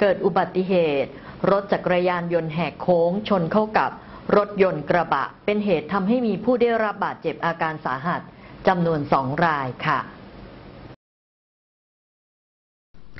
เกิดอุบัติเหตุ รถจักรยานยนต์แหกโค้ง ชนเข้ากับรถยนต์กระบะ เป็นเหตุทำให้มีผู้ได้รับบาดเจ็บอาการสาหัสจำนวนสองรายค่ะ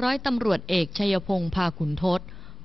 ร้อยตำรวจเอกชัยพงษ์พาขุนทศ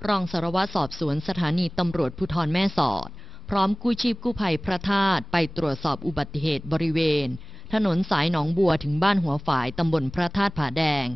รองสารวัตรสอบสวนสถานีตำรวจภูธรแม่สอด พร้อมกู้ชีพกู้ภัยพระธาตุไปตรวจสอบอุบัติเหตุบริเวณ ถนนสายหนองบัวถึงบ้านหัวฝายตำบลพระธาตุผาแดง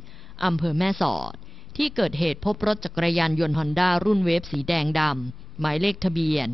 อำเภอแม่สอด ที่เกิดเหตุพบรถจักรยานยนต์ฮอนด้ารุ่นเวฟสีแดงดำหมายเลขทะเบียน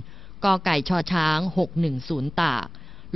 กไก่ชอช้าง 610 ตาก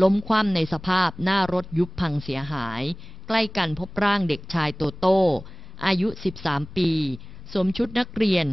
ล้มคว่ำในสภาพหน้ารถยุบพังเสียหาย ใกล้กันพบร่างเด็กชายโตโต้ อายุ 13 ปี สวมชุดนักเรียน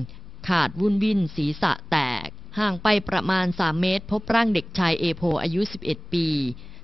ขาดวุ่นวิ่นศีรษะแตก ห่างไปประมาณ 3 เมตร พบร่างเด็กชายเอโพอายุ 11 ปี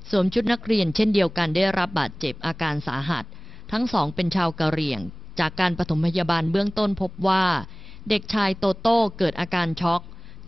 สวมชุดนักเรียนเช่นเดียวกันได้รับบาดเจ็บอาการสาหัส ทั้งสองเป็นชาวกะเหรี่ยง จากการปฐมพยาบาลเบื้องต้นพบว่า เด็กชายโตโต้เกิดอาการช็อก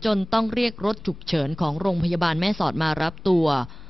จนต้องเรียกรถฉุกเฉินของโรงพยาบาลแม่สอดมารับตัว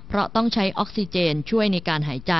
เพราะต้องใช้ออกซิเจนช่วยในการหายใจ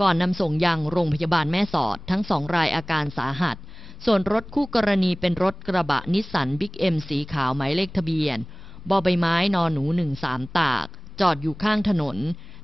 ก่อนนำส่งยังโรงพยาบาลแม่สอดทั้งสองรายอาการสาหัส ส่วนรถคู่กรณีเป็นรถกระบะนิสสันบิ๊กเอ็มสีขาวหมายเลขทะเบียนบอใบไม้นอหนูหนึ่งสามตาก จอดอยู่ข้างถนน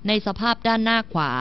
ในสภาพด้านหน้าขวา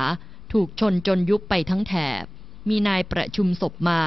ถูกชนจนยุบไปทั้งแถบ มีนายประชุมศพมา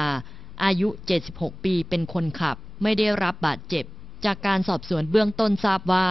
อายุ 76 ปีเป็นคนขับ ไม่ได้รับบาดเจ็บ จากการสอบสวนเบื้องต้นทราบว่า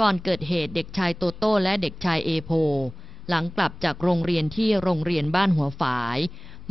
ก่อนเกิดเหตุเด็กชายโตโต้และเด็กชายเอโพ หลังกลับจากโรงเรียนที่โรงเรียนบ้านหัวฝาย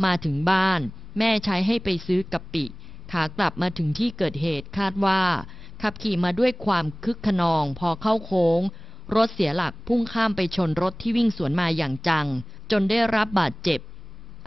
มาถึงบ้าน แม่ใช้ให้ไปซื้อกะปิ ขากลับมาถึงที่เกิดเหตุคาดว่า ขับขี่มาด้วยความคึกขนองพอเข้าโค้ง รถเสียหลักพุ่งข้ามไปชนรถที่วิ่งสวนมาอย่างจัง จนได้รับบาดเจ็บ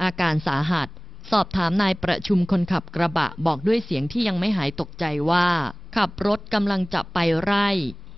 อาการสาหัส สอบถามนายประชุมคนขับกระบะบอกด้วยเสียงที่ยังไม่หายตกใจว่า ขับรถกำลังจะไปไร่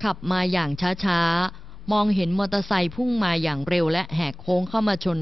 ขับมาอย่างช้าๆ มองเห็นมอเตอร์ไซค์พุ่งมาอย่างเร็วและแหกโค้งเข้ามาชน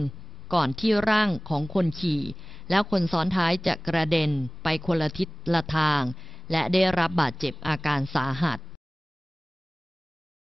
ก่อนที่ร่างของคนขี่ แล้วคนซ้อนท้ายจะกระเด็นไปคนละทิศละทาง และได้รับบาดเจ็บอาการสาหัส